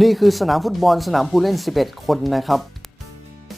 นี่คือสนามฟุตบอลสนามผู้เล่น 11 คนนะครับ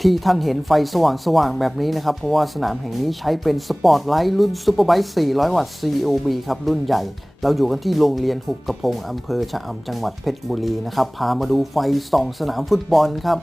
ที่ท่านเห็นไฟสว่างสว่างๆแบบนี้นะครับ เพราะว่าสนามแห่งนี้ใช้เป็นสปอร์ตไลท์รุ่นซูเปอร์ไบค์400 วัตต์ COB ครับ รุ่นใหญ่ เราอยู่กันที่โรงเรียนหุบกระพงอำเภอชะอำจังหวัดเพชรบุรีนะครับ พามาดูไฟส่องสนามฟุตบอลครับ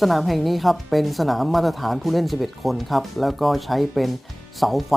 สนามแห่งนี้ครับ เป็นสนามมาตรฐานผู้เล่น 11 คนครับ แล้วก็ใช้เป็นเสาไฟ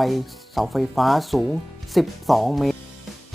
เสาไฟฟ้าสูง 12 เมตร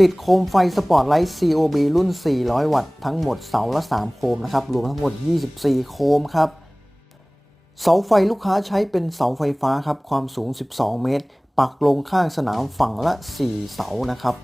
ติดโคมไฟสปอร์ตไลท์ COB รุ่น 400 วัตต์ทั้งหมดเสาละ 3 โคมนะครับ รวมทั้งหมด 24 โคมครับ เสาไฟลูกค้าใช้เป็นเสาไฟฟ้าครับ ความสูง 12 เมตร ปักลงข้างสนามฝั่งละ 4 เสานะครับ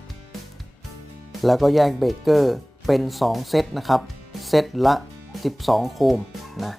แล้วก็แยกเบรกเกอร์เป็น 2 เซตนะครับ เซตละ 12 โคมนะ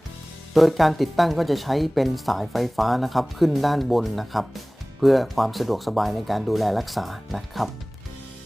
โดยการติดตั้งก็จะใช้เป็นสายไฟฟ้านะครับ ขึ้นด้านบนนะครับ เพื่อความสะดวกสบายในการดูแลรักษานะครับ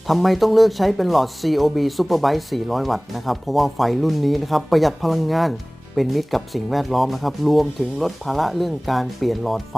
ทำไมต้องเลือกใช้เป็นหลอด COB Superbike 400 วัตต์นะครับ เพราะว่าไฟรุ่นนี้นะครับประหยัดพลังงานเป็นมิตรกับสิ่งแวดล้อมนะครับ รวมถึงลดภาระเรื่องการเปลี่ยนหลอดไฟ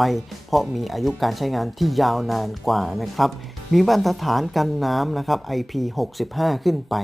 เพราะมีอายุการใช้งานที่ยาวนานกว่านะครับ มีมาตรฐานกันน้ำนะครับ IP65 ขึ้นไป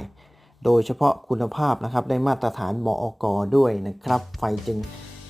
โดยเฉพาะคุณภาพนะครับได้มาตรฐานบออกด้วยนะครับ ไฟจึง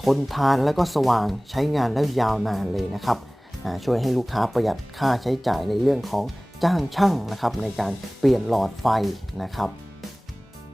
ทนทานแล้วก็สว่างใช้งานแล้วยาวนานเลยนะครับช่วยให้ลูกค้าประหยัดค่าใช้จ่ายในเรื่องของ จ้างช่างนะครับในการเปลี่ยนหลอดไฟนะครับ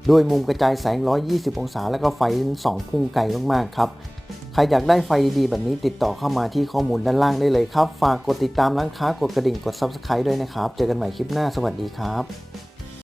ด้วยมุมกระจายแสง 120 องศา แล้วก็ไฟสองพุ่งไกลมากๆครับ ใครอยากได้ไฟดีๆแบบนี้ติดต่อเข้ามาที่ข้อมูลด้านล่างได้เลยครับ ฝากกดติดตามร้านค้ากดกระดิ่งกด Subscribe ด้วยนะครับ เจอกันใหม่คลิปหน้าสวัสดีครับ